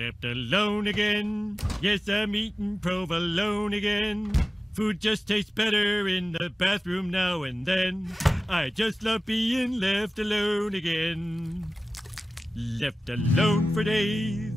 left alone again. Yes, I'm eating provolone again. Food just tastes better in the bathroom now and then. I just love being left alone again. Left alone for days.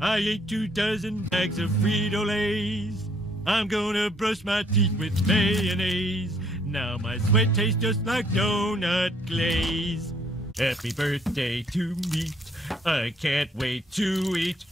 I ate two dozen bags of Frito-Lays. I'm gonna brush my teeth with mayonnaise. Now my sweat tastes just like donut glaze. Happy birthday to me. I can't wait to eat